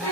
शहर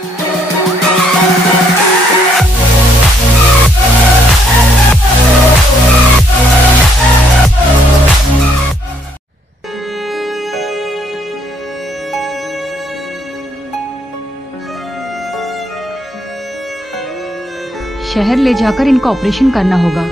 ले जाकर इनका ऑपरेशन करना होगा।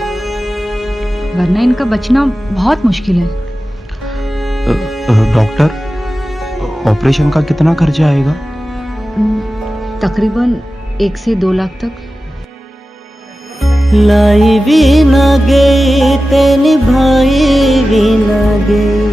वरना इनका बचना बहुत मुश्किल है। डॉक्टर ऑपरेशन का कितना खर्चा आएगा? तकरीबन एक से दो लाख तक। लाई भी ना गई ते निभाई भी ना गई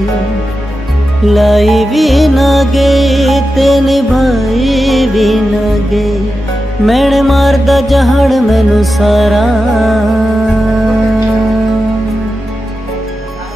लाई भी न गई ते भाई भी न गई मैंने मारदा जहड़ मैनू सारा।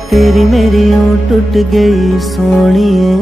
तेरी मेरी ऊँ टूट गई सोनिए।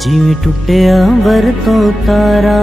ਜਿਵੇਂ ਟੁੱਟਿਆ ਅੰਬਰ ਤੋਂ ਤਾਰਾ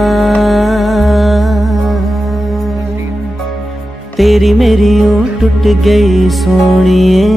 ਤੇਰੀ ਮੇਰੀ ਉਹ ਟੁੱਟ ਗਈ ਸੋਣੀਏ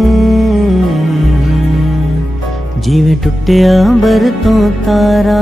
ਜਿਵੇਂ ਟੁੱਟਿਆ ਅੰਬਰ ਤੋਂ ਤਾਰਾ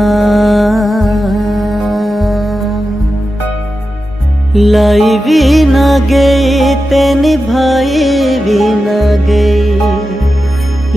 लाई भी ना गई ते निभाई भी ना गई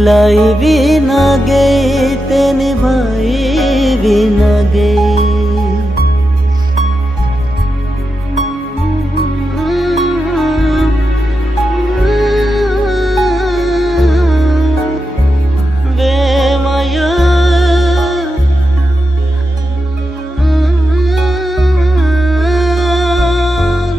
लाई भी ना गई ते निभाई भी ना गई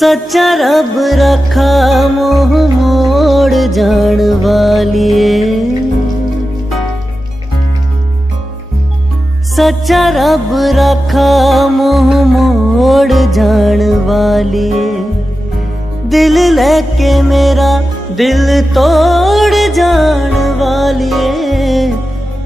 सच्चा रब रखा मोह मोड़ जान वालिए सच्चा रब रखा मोह मोड़ जान वाली। दिल लेके मेरा दिल तोड़ जान वालिए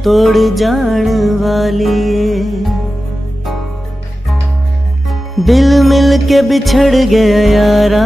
तोड़ जान वालिए दिल मिल के बिछड़ गया यारा।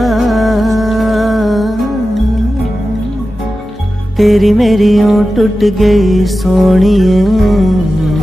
तेरी मेरी ऊँ टूट गई सोनिए।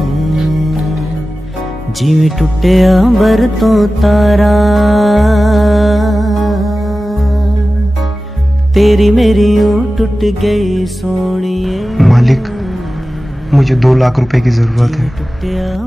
ਜਿਵੇਂ ਟੁੱਟਿਆ अंबर तो तारा तेरी मेरी टूट गई सोनिए मालिक मुझे दो लाख रुपए की ज़रूरत है।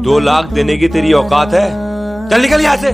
दो लाख देने की तेरी औकात है। चल निकल यहाँ से।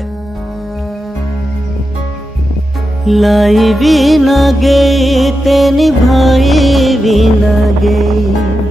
लाई भी ना गई तेनी भाई भी ना गई।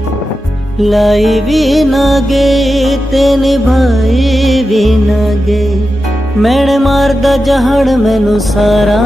लाई भी ना गई ते निभाई भी ना गई मैंने मारदा जहड़ मैनू सारा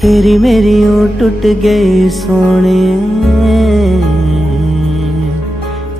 तेरी मेरी ऊँ टूट गई सोने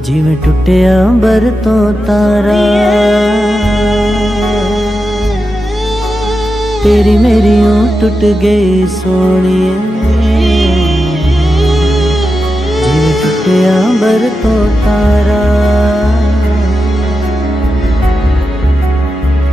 ਜਿਵੇਂ ਟੁੱਟਿਆ ਅੰਬਰ ਤੋਂ ਤਾਰਾ ਤੇਰੀ ਮੇਰੀ ਉਹ ਟੁੱਟ ਗਈ ਸੋਹਣੀਏ तो तारा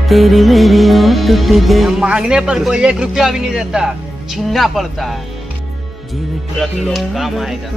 तेरी मेरी टूट गई। मांगने पर कोई एक रुपया भी नहीं देता छीनना पड़ता है। तुरंत लोग काम आएगा।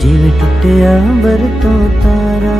जीव टूटे अंबर तो तारा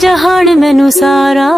ਜਹਾਨ ਮੈਨੂੰ ਸਾਰਾ।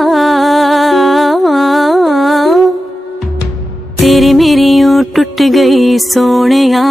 ਤੇਰੀ ਮੇਰੀ ਉਹ ਟੁੱਟ ਗਈ ਸੋਹਣਿਆ।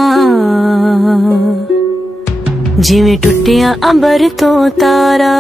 ਜਿਵੇਂ ਟੁੱਟਿਆ ਅੰਬਰ ਤੋਂ ਤਾਰਾ।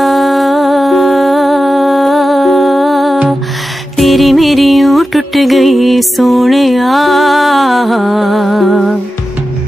ਤੇਰੀ ਮੇਰੀ ਉਹ ਟੁੱਟ ਗਈ ਸੋਹਣਿਆ।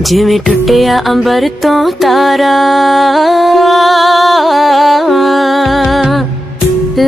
ਜਿਵੇਂ ਟੁੱਟਿਆ ਅੰਬਰ ਤੋਂ ਤਾਰਾ।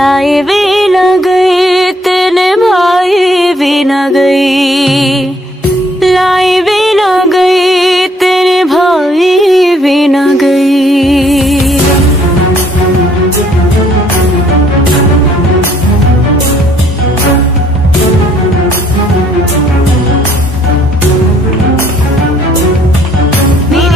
लाए भी न गई तेने भाई भी न गई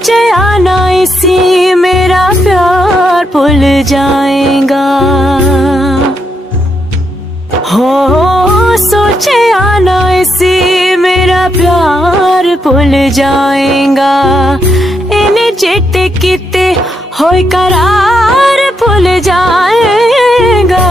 सोचे आना इसी मेरा प्यार भूल जाएगा। हो, सोचे आना इसी मेरा प्यार भूल जाएगा। इन चिट किते हो करार भूल जाएगा।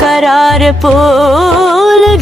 करार भूल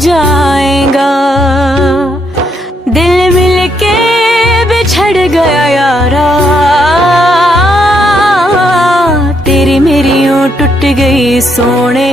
टूट गई सोने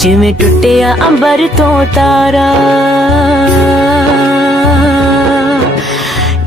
जिमें टुटिया अंबर तो तारा।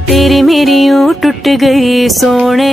तेरी मेरी यूँ टूट गई सोने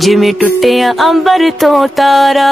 जिमें टुटिया अंबर तो तारा।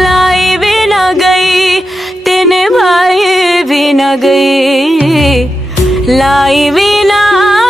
लाई भी ना गई, तेने भाई भी ना गई। लाई भी ना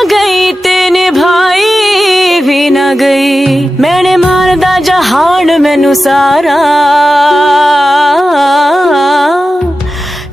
गई, तेने भाई भी ना गई। मैंने मारदा जहान मैनू सारा।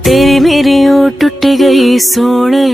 तेरी मेरी ओ टूट गई सोने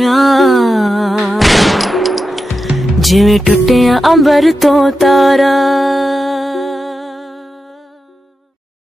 जिमें टुटिया अंबर तो तारा।